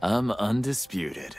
I'm undisputed.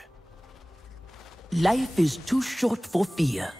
Life is too short for fear.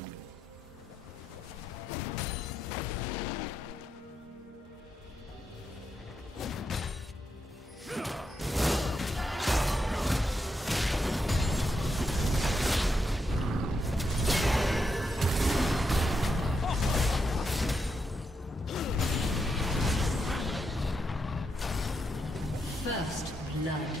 Blood.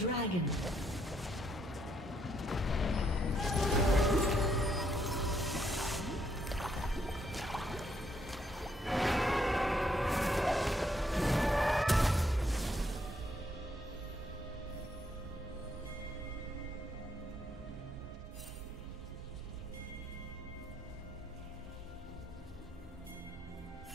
Dragon.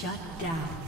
Shut down.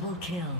Kill. kill.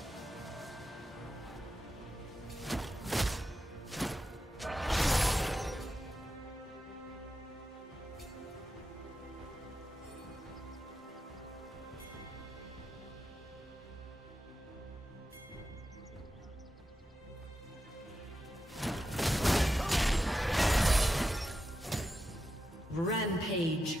Rampage.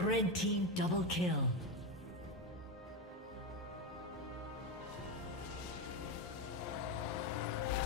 Red team double kill.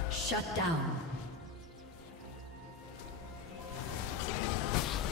Shut down.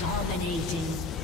Dominating.